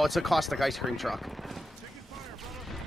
Oh, it's a caustic ice cream truck.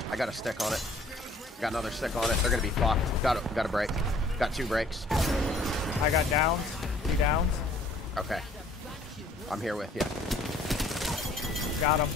I got a stick on it. Got another stick on it. They're gonna be fucked. Got a, got a break. Got two breaks. I got downs. Three downs. Okay. I'm here with you. Got him.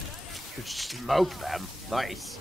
Smoke them. Nice.